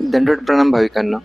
दंडोट प्रणाम भाविकांना.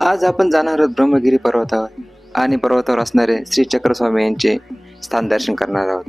आज आपण जाणार आहोत ब्रह्मगिरी पर्वतावर आणि पर्वतावर असणारे श्री चक्रस्वामी यांचे स्थान दर्शन करणार आहोत.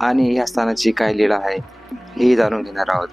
आणि या स्थानाची काय लीला आहे हे जाणून घेणार आहोत.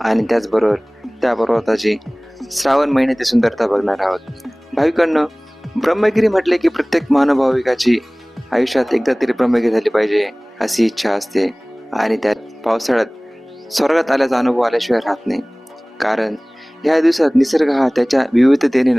आणि त्याचबरोबर त्या पर्वताची श्रावण महिन्याची सुंदरता बघणार आहोत. भाविकांना ब्रह्मगिरी म्हटले की प्रत्येक महानुभाविकाची आयुष्यात एकदा तरी ब्रह्मगिरी झाली पाहिजे अशी इच्छा असते. आणि त्यात पावसाळ्यात स्वर्गात आल्याचा अनुभव आल्याशिवाय राहत नाही. कारण ह्या दिवसात निसर्ग हा त्याच्या विविधतेने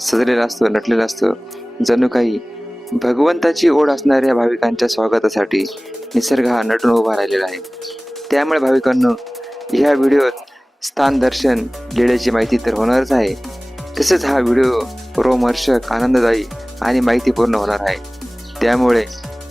सजलेला असतो नटलेला असतो. जणू काही भगवंताची ओढ असणाऱ्या भाविकांच्या स्वागतासाठी निसर्ग हा नटून उभा राहिलेला आहे. त्यामुळे भाविकांनो ह्या व्हिडिओत स्थान दर्शन लिळेची माहिती तर होणारच आहे. तसेच हा व्हिडिओ रोमहर्षक आनंददायी आणि माहितीपूर्ण होणार आहे. त्यामुळे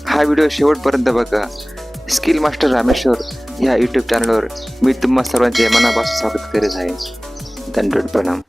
हा व्हिडिओ शेवटपर्यंत बघा. स्किल मास्टर रामेश्वर ह्या यूट्यूब चॅनलवर मी तुम्हा सर्वांचे मनापासून स्वागत करीत आहे. दंडोट प्रणाम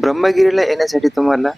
ब्रह्मगिरीला येण्यासाठी तुम्हाला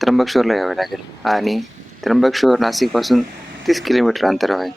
त्र्यंबकेश्वरला यावे लागेल. आणि त्र्यंबकेश्वर नाशिकपासून तीस किलोमीटर अंतर आहे.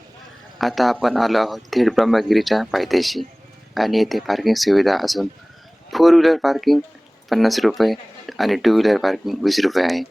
आता आपण आलो आहोत थेट ब्रह्मगिरीच्या पायथ्याशी. आणि येथे पार्किंग सुविधा असून फोर व्हीलर पार्किंग पन्नास रुपये आणि टू व्हीलर पार्किंग वीस रुपये आहे.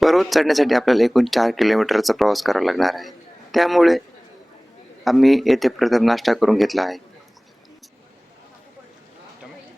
पर्वत चढण्यासाठी आपल्याला एकूण चार किलोमीटरचा प्रवास करावा लागणार आहे. त्यामुळे आम्ही येथे प्रथम नाश्ता करून घेतला आहे.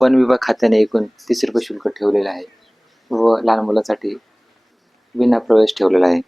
वन विभाग खात्याने एकूण तीस रुपये शुल्क ठेवलेलं आहे व लहान मुलांसाठी विना प्रवेश ठेवलेला आहे.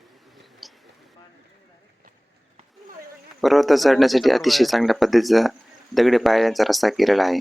पर्वत चढण्यासाठी अतिशय चांगल्या पद्धतीचा दगडी पायऱ्यांचा रस्ता केलेला आहे.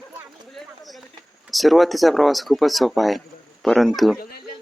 सुरुवातीचा प्रवास खूपच सोपा आहे परंतु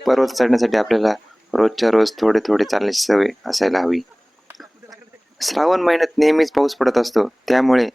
पर्वत चढण्यासाठी आपल्याला रोजच्या रोज थोडे थोडे चालण्याची सवय असायला हवी. श्रावण महिन्यात नेहमीच पाऊस पडत असतो त्यामुळे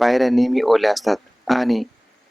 पायऱ्या नेहमी ओल्या असतात आणि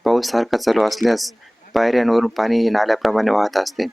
पाऊस सारखा चालू असल्यास पायऱ्यांवरून पाणी नाल्याप्रमाणे वाहत असते.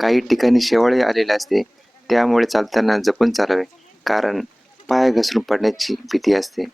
काही ठिकाणी शेवाळे आलेले असते त्यामुळे चालताना जपून चालावे कारण पाय घसरून पडण्याची भीती असते.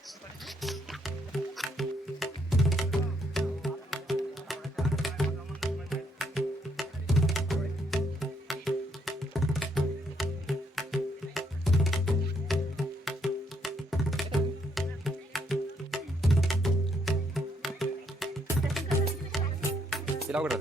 तिला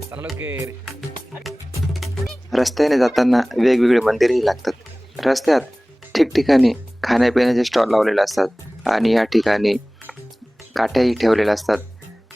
चला लवकर रस्त्याने जाताना वेगवेगळे मंदिरही लागतात रस्त्यात ठिकठिकाणी खाण्यापिण्याचे स्टॉल लावलेले असतात आणि या ठिकाणी काठ्याही ठेवलेल्या असतात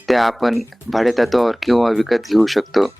त्या आपण भाडेतत्वावर किंवा विकत घेऊ शकतो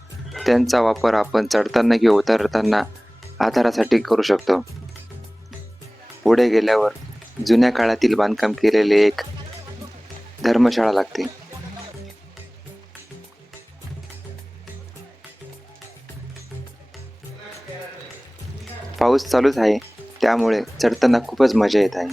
त्यांचा वापर आपण चढताना किंवा उतरताना आधारासाठी करू शकतो पुढे गेल्यावर जुन्या काळातील बांधकाम केलेले एक धर्मशाळा लागते. पाऊस चालूच आहे त्यामुळे चढताना खूपच मजा येत आहे.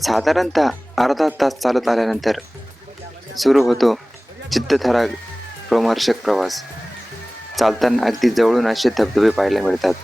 साधारणतः अर्धा तास चालत आल्यानंतर सुरू होतो चित्तथराग रोमहर्षक प्रवास. चालताना अगदी जवळून असे धबधबे पाहायला मिळतात.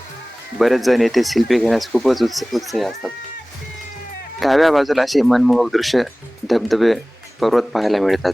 बरेच जण येथे शिल्पी घेण्यास खूपच उत्स उत्साही असतात. डाव्या बाजूला असे मनमोहक दृश्य धबधबे पर्वत पाहायला मिळतात.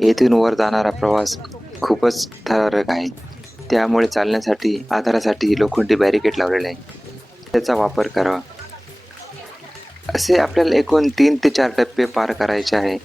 येथून वर जाणारा प्रवास खूपच थरारक आहे. त्यामुळे चालण्यासाठी आधारासाठी लोखंडी बॅरिकेड लावलेले आहे. त्याचा वापर करावा. असे आपल्याला एकूण तीन ते चार टप्पे पार करायचे आहे.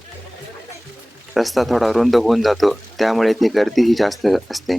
रस्ता थोडा रुंद होऊन जातो त्यामुळे इथे गर्दीही जास्त असते.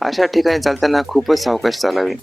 अशा ठिकाणी चालताना खूपच सावकाश चालावे.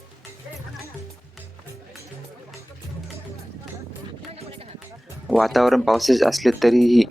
वातावरण पावसाचे असले तरीही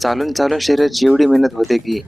चालून चालून शरीराची एवढी मेहनत होते की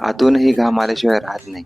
आतूनही घाम आल्याशिवाय राहत नाही.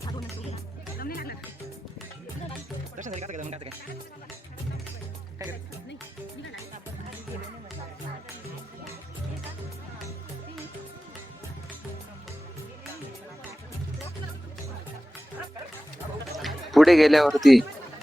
पुढे गेल्यावरती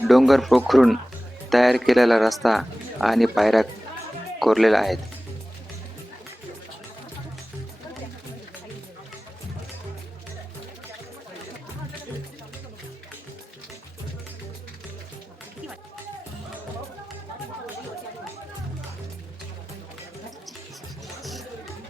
डोंगर पोखरून तयार केलेला रस्ता आणि पायऱ्या कोरलेल्या आहेत.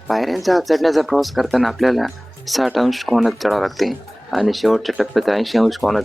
पायऱ्यांचा चढण्याचा प्रवास करताना आपल्याला साठ अंश कोणात चढावं लागते. आणि शेवटच्या टप्प्यात ऐंशी अंश कोणात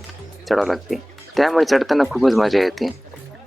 चढावं लागते. त्यामुळे चढताना खूपच मजा येते.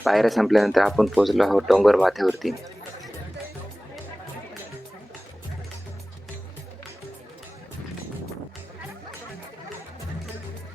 पायऱ्या संपल्यानंतर आपण पोचलो आहोत डोंगर माथ्यावरती.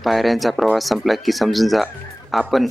पायऱ्यांचा प्रवास संपला की समजून जा आपण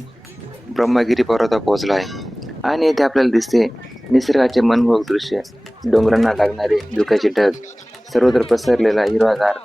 ब्रह्मगिरी पर्वतावर पोहोचलो आहे. आणि येथे आपल्याला दिसते निसर्गाचे मनमोहक दृश्य डोंगरांना लागणारे धुक्याचे ढग सर्वत्र पसरलेला हिरवागार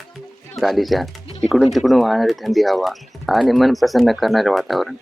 गालीच्या इकडून तिकडून वाहणारी थंडी हवा आणि मन प्रसन्न करणारे वातावरण.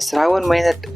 श्रावण महिन्यात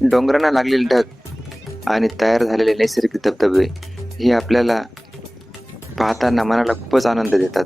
डोंगरांना लागलेले ढग आणि तयार झालेले नैसर्गिक धबधबे हे आपल्याला पाहताना मनाला खूपच आनंद देतात.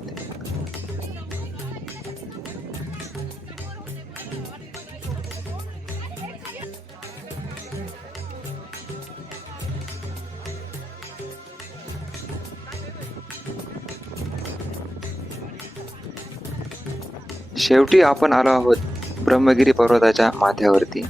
शेवटी आपण आलो आहोत ब्रह्मगिरी पर्वताच्या माथ्यावरती.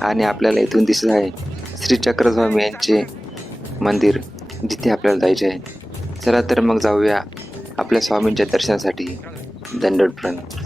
आणि आपल्याला इथून दिसत आहे श्री चक्रस्वामी यांचे मंदिर जिथे आपल्याला जायचे आहे. चला तर मग जाऊया आपल्या स्वामींच्या दर्शनासाठी. दंडोत प्रणव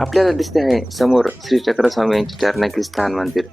आपल्याला दिसते आहे समोर श्री चक्रस्वामी यांचे चरणाकी स्थान मंदिर.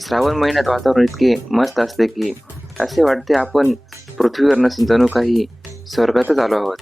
श्रावण महिन्यात वातावरण इतके मस्त असते की असे वाटते आपण पृथ्वीवर नसून जणू काही स्वर्गातच आलो आहोत.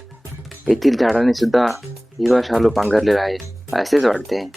येथील झाडांनी सुद्धा हिरवा शालू पांघरलेला आहे असेच वाटते.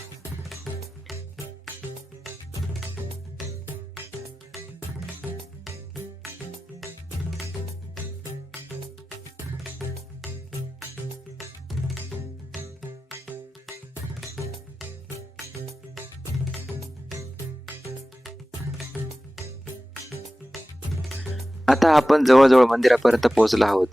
आता आपण जवळजवळ मंदिरापर्यंत पोहोचलो आहोत.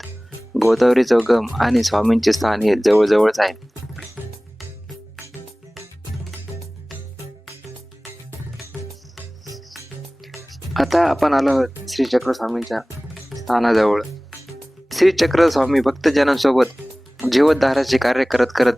गोदावरी चौगम आणि स्वामींचे स्थान हे जवळजवळच आहे. आता आपण आलो आहोत श्री चक्र स्वामींच्या स्थानाजवळ. श्री चक्र स्वामी भक्तजनांसोबत जीवतधाराचे कार्य करत करत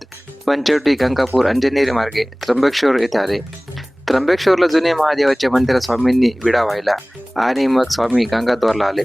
पंचवटी गंगापूर अंजनेरी मार्गे त्र्यंबकेश्वर येथे आले. त्र्यंबकेश्वरला जुने महादेवाच्या मंदिरात स्वामींनी विडा व्हायला आणि मग स्वामी गंगाद्वारला आले.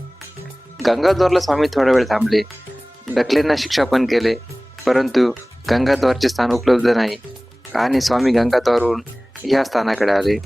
गंगाद्वारला स्वामी थोडा वेळ थांबले. डकलेंना शिक्षा पण केले परंतु गंगाद्वारचे स्थान उपलब्ध नाही आणि स्वामी गंगाद्वारहून ह्या स्थानाकडे आले.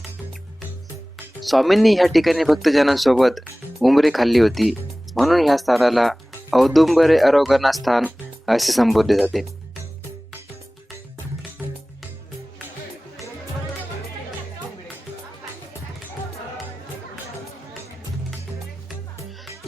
स्वामींनी ह्या ठिकाणी भक्तजनांसोबत उमरे खाल्ली होती म्हणून ह्या स्थानाला औदुंबरे अरोगणा स्थान असे संबोधले जाते.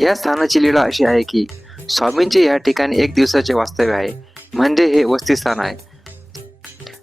या स्थानाची लीला अशी आहे की स्वामींचे या ठिकाणी एक दिवसाचे वास्तव्य आहे. म्हणजे हे वस्तीस्थान आहे.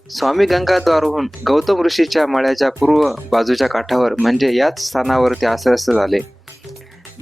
स्वामी गंगाद्वारहून गौतम ऋषीच्या मळ्याच्या पूर्व बाजूच्या काठावर म्हणजे याच स्थानावर ते आश्रस्त झाले.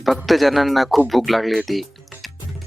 भक्तजनांना खूप भूक लागली होती.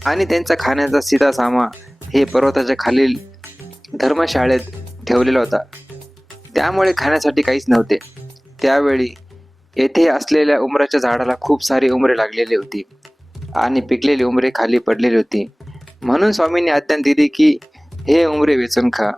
आणि त्यांचा खाण्याचा सीता सामा हे पर्वताच्या खालील धर्मशाळेत ठेवलेला होता. त्यामुळे खाण्यासाठी काहीच नव्हते. त्यावेळी येथे असलेल्या उमराच्या झाडाला खूप सारी उमरे लागलेली होती. आणि पिकलेली उमरे खाली पडलेली होती. म्हणून स्वामींनी आज्ञा दिली की हे उमरे वेचून खा.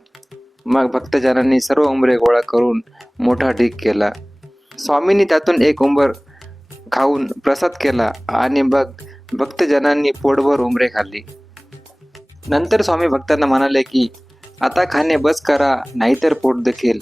मग भक्तजनांनी सर्व उमरे गोळा करून मोठा ढीक केला. स्वामींनी त्यातून एक उंबर खाऊन प्रसाद केला आणि मग भक्तजनांनी पोटभर उमरे खाल्ली. नंतर स्वामी भक्तांना म्हणाले की आता खाणे बस करा नाहीतर पोट दुखेल.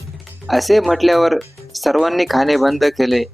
असे म्हटल्यावर सर्वांनी खाणे बंद केले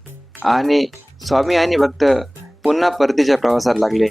आणि स्वामी आणि भक्त पुन्हा परतीच्या प्रवासात लागले.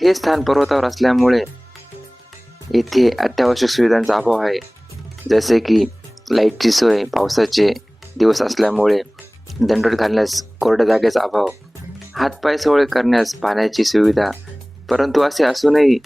हे स्थान पर्वतावर असल्यामुळे येथे अत्यावश्यक सुविधांचा अभाव आहे. जसे की लाईटची सोय पावसाचे दिवस असल्यामुळे दंडोत घालण्यास कोरड्या जागेचा अभाव हातपाय सोळे करण्यास पाण्याची सुविधा परंतु असे असूनही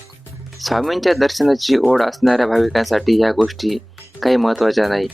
स्वामींच्या दर्शनाची ओढ असणाऱ्या भाविकांसाठी ह्या गोष्टी काही महत्त्वाच्या नाही.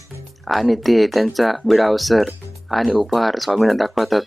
आणि ते त्यांचा विडा अवसर आणि उपहार स्वामींना दाखवतात.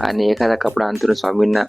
आणि एखादा कपडा अंतरून स्वामींना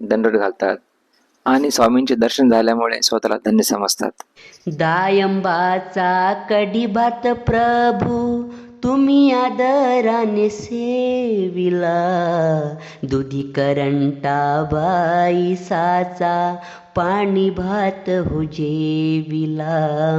दंडट घालतात. आणि स्वामींचे दर्शन झाल्यामुळे स्वतःला धन्य समजतात. दायंबाचा कडी भात प्रभू तुम्ही आदराने सेविला. दुधी करंटा बाई साचा पाणी भात हो जेविला.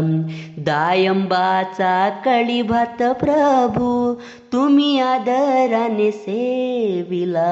दायंबाचा कळी भात प्रभू तुम्ही आदराने सेविला.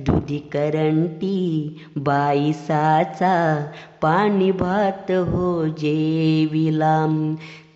दुधी करंटी बाई साचा पाणी भात हो जेविला.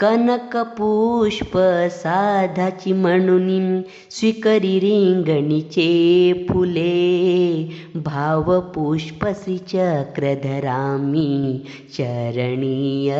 कनकपुष्पसाधी मनुनि स्वीकरिगणि फुले भावपुष्पसि चक्रधरामि चरणीयर्पीयले।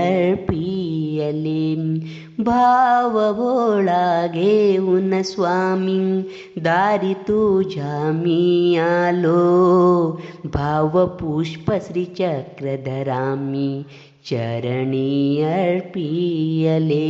अर्पियले भाव भोळा घेऊन स्वामी दारी तुझ्या मी आलो भाव पुष्प श्री चक्रधरामी चरणी अर्पियले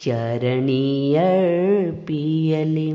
चरणी अर्पियले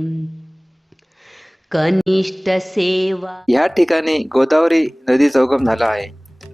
कनिष्ठ सेवा या ठिकाणी गोदावरी नदीचा उगम झाला आहे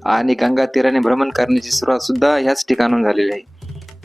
आणि गंगा तीराने भ्रमण करण्याची सुरुवात सुद्धा ह्याच ठिकाणून झालेली आहे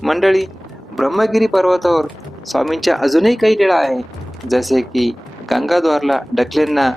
मंडळी ब्रह्मगिरी पर्वतावर स्वामींच्या अजूनही काही लीळा आहे. जसे की गंगाद्वारला डकलेंना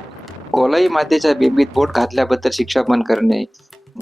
कोलाई मातेच्या बेंबीत बोट घातल्याबद्दल शिक्षापन करणे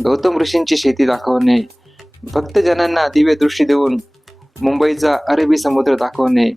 गौतम ऋषींची शेती दाखवणे भक्तजनांना दिव्य दृष्टी देऊन मुंबईचा अरबी समुद्र दाखवणे.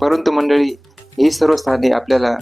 परंतु मंडळी ही सर्व स्थाने आपल्याला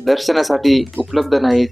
दर्शनासाठी उपलब्ध नाहीत.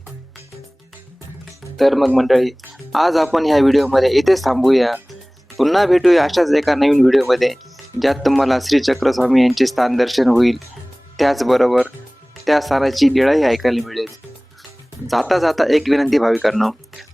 तर मग मंडळी आज आपण ह्या व्हिडिओमध्ये इथेच थांबूया. पुन्हा भेटूया अशाच एका नवीन व्हिडिओमध्ये ज्यात तुम्हाला श्री चक्रस्वामी यांचे स्थान दर्शन होईल. त्याचबरोबर त्या स्थानाची लिळाही ऐकायला मिळेल. जाता जाता एक विनंती भाविकांना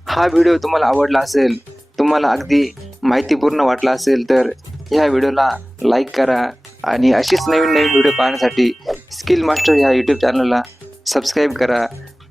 हा व्हिडिओ तुम्हाला आवडला असेल तुम्हाला अगदी माहितीपूर्ण वाटला असेल तर ह्या व्हिडिओला लाईक करा आणि अशीच नवीन नवीन व्हिडिओ पाहण्यासाठी स्किल मास्टर ह्या यूट्यूब चॅनलला सबस्क्राईब करा.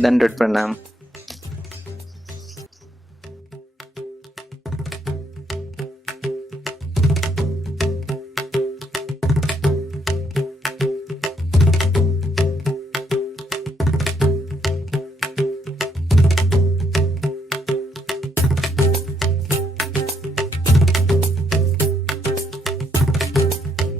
दंडट प्रणाम